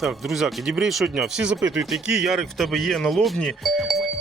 Так, друзяки, дібрейшого дня. Всі запитують, які ярик в тебе є налобні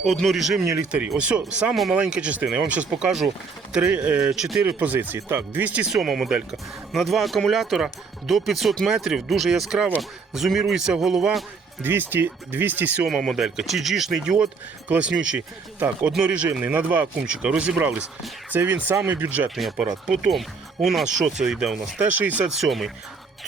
однорежимні ліхтарі. Ось сама маленька частина. Я вам зараз покажу 3, 4 позиції. Так, 207 моделька. На два акумулятора до 500 метрів, дуже яскрава, зумірується голова. 200, 207 моделька. TG-шний діод класнючий. Так, однорежимний на два акумчика. Розібрались. Це він самий бюджетний апарат. Потім у нас що це йде? У нас Т-67.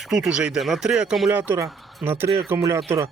Тут уже йде на три акумулятора. На три акумулятора.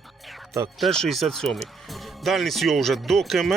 Так, Т-67. Дальність його вже до КМ.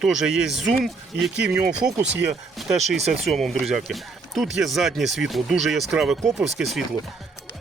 Теж є зум, який в нього фокус є в Т-67, друзяки. Тут є заднє світло, дуже яскраве коповське світло.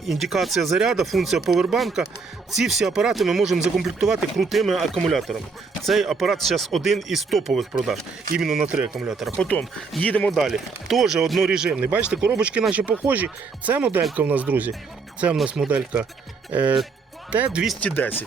Індикація заряду, функція повербанка. Ці всі апарати ми можемо закомплектувати крутими акумуляторами. Цей апарат зараз один із топових продаж, іменно на три акумулятора. Потім їдемо далі. Теж однорежимний. Бачите, коробочки наші похожі. Це моделька у нас, друзі. Це в нас моделька е, Т-210.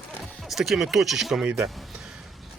З такими точечками йде.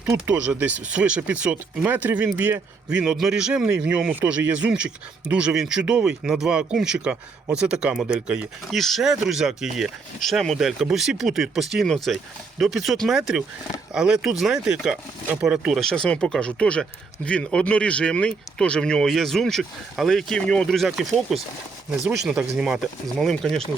Тут теж десь свише 500 метрів він б'є. Він однорежимний, в ньому теж є зумчик. Дуже він чудовий на два акумчика. Оце така моделька є. І ще, друзяки, є. Ще моделька, бо всі путають постійно цей. До 500 метрів. Але тут знаєте, яка апаратура? Зараз я вам покажу. Теж він однорежимний, теж в нього є зумчик, але який в нього, друзяки, фокус. Незручно так знімати. З малим, звісно,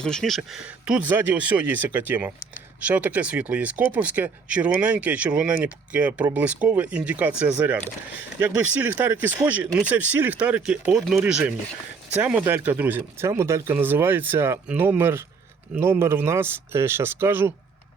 зручніше. Тут ззаді ось є яка тема. Ще таке світло є коповське, червоненьке і червоненьке проблискове індикація заряду. Якби всі ліхтарики схожі, ну це всі ліхтарики однорежимні. Ця моделька, друзі, ця моделька називається номер. Номер в нас, зараз скажу,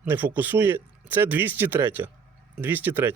не фокусує. Це 203. 203.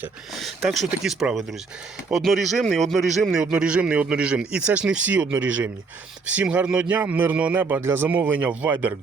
Так що такі справи, друзі. Однорежимний, однорежимний, однорежимний, однорежимний. І це ж не всі однорежимні. Всім гарного дня, мирного неба для замовлення в Viber